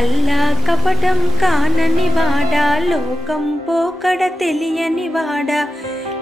కల్లా కపటం కానని వాడా లోకం పోకడ తెలియని వాడా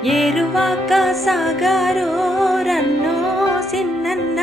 ఏరువాక సాగారో రన్నో సిన్నన్న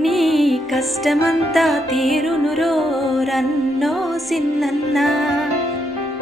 నీ కష్టమంతా తీరునురో రన్నో సిన్నన్న.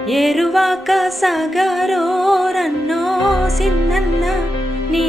ఏరువాక సాగారో రన్నో సిన్నన్న నీ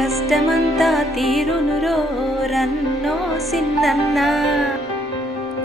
కష్టమంతా తీరునురో రన్నో సిన్నన్న.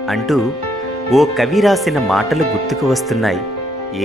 అంటూ ఓ కవి రాసిన మాటలు గుర్తుకు వస్తున్నాయి.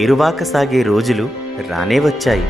ఏరువాక సాగే రోజులు రానే వచ్చాయి.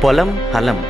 పొలం హలం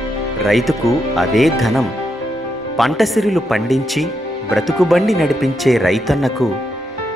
రైతుకు అదే ధనం. పంటసిరులు పండించి బ్రతుకుబండి నడిపించే రైతన్నకు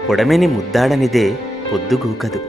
పొడమెని ముద్దాడనిదే పొద్దుగూకదు.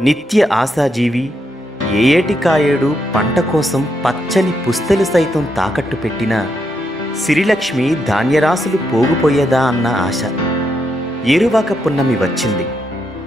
నిత్య ఆశాజీవి ఏ ఏటికాయేడు పంట కోసం పచ్చని పుస్తలు సైతం తాకట్టు పెట్టిన సిరిలక్ష్మి ధాన్యరాశులు పోగుపోయేదా అన్న ఆశ. ఏరువాక పున్నమి వచ్చింది.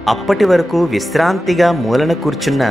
అప్పటి వరకు విశ్రాంతిగా మూలన కూర్చున్న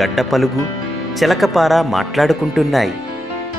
గడ్డపలుగు చిలకపార మాట్లాడుకుంటున్నాయి.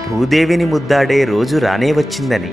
భూదేవిని ముద్దాడే రోజు రానే వచ్చిందని.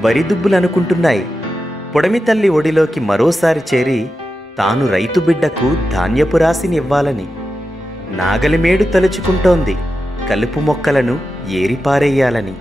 వరిదుబ్బులనుకుంటున్నాయి పొడమి తల్లి ఒడిలోకి మరోసారి చేరి తాను రైతు బిడ్డకు ధాన్యపు రాశిని ఇవ్వాలని నాగలిమేడు తలుచుకుంటోంది కలుపు మొక్కలను ఏరిపారేయాలని.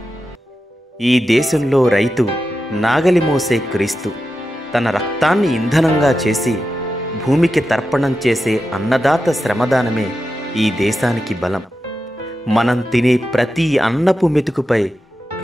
ఈ దేశంలో రైతు నాగలి మోసే క్రీస్తు. తన రక్తాన్ని ఇంధనంగా చేసి భూమికి తర్పణం చేసే అన్నదాత శ్రమదానమే ఈ దేశానికి బలం. మనం తినే ప్రతి అన్నపు మెతుకుపై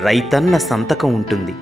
రైతన్న సంతకం ఉంటుంది.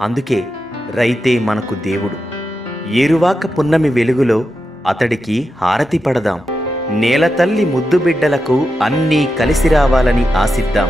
అందుకే రైతే మనకు దేవుడు. ఏరువాక పున్నమి వెలుగులో అతడికి హారతి పడదాం. నేలతల్లి ముద్దుబిడ్డలకు ముద్దు బిడ్డలకు అన్నీ కలిసి రావాలని ఆశిద్దాం.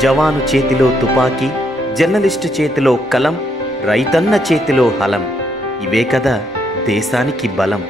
జవాను చేతిలో తుపాకీ జర్నలిస్టు చేతిలో కలం రైతన్న చేతిలో హలం. ఇవే కదా దేశానికి బలం.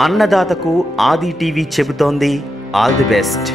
అన్నదాతకు ఆది టీవీ చెబుతోంది ఆల్ ది బెస్ట్.